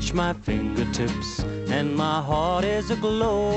touch my fingertips and my heart is aglow.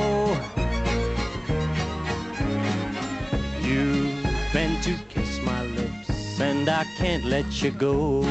You bend to kiss my lips and I can't let you go.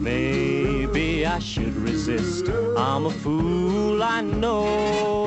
Maybe I should resist. I'm a fool, I know.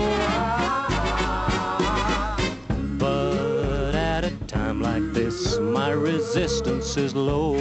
But at a time like this, my resistance is low.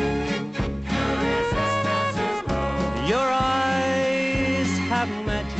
Your eyes have magic.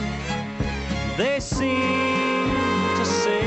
They seem to say,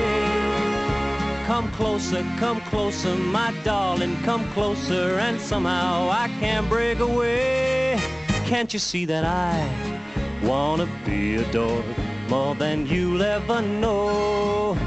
Come closer, come closer, my darling, come closer, and somehow I can't break away. Can't you see that I wanna be adored more than you'll ever know?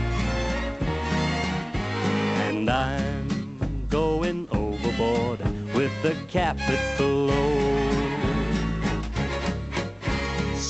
And I'm going overboard with the capital O.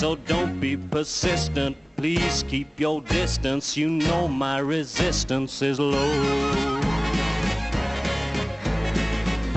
So don't be persistent, please keep your distance. You know my resistance is low.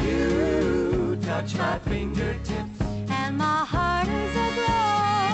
You touch my fingertips. and my heart is aglow.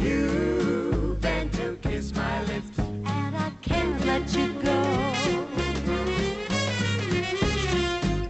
You bend to kiss my lips. And I can't let you go.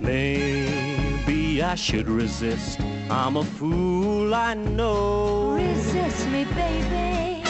Maybe I should resist. I'm a fool, I know. Resist me, baby.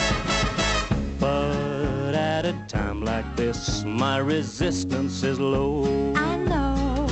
But at a time like this, my resistance is low. I know,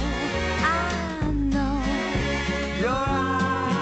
I know.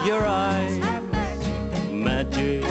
Your eyes, your Have magic. magic,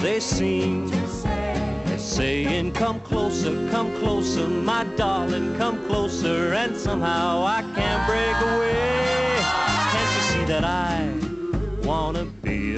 they seem. They're saying, Come closer, come closer, my darling, come closer, and somehow I can't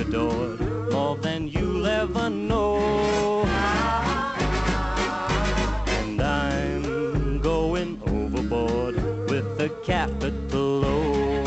adored more than you'll ever know? And I'm going overboard with the capital O.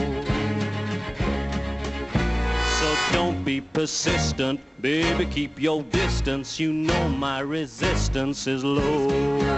So don't be persistent, baby, keep your distance. You know my resistance is low.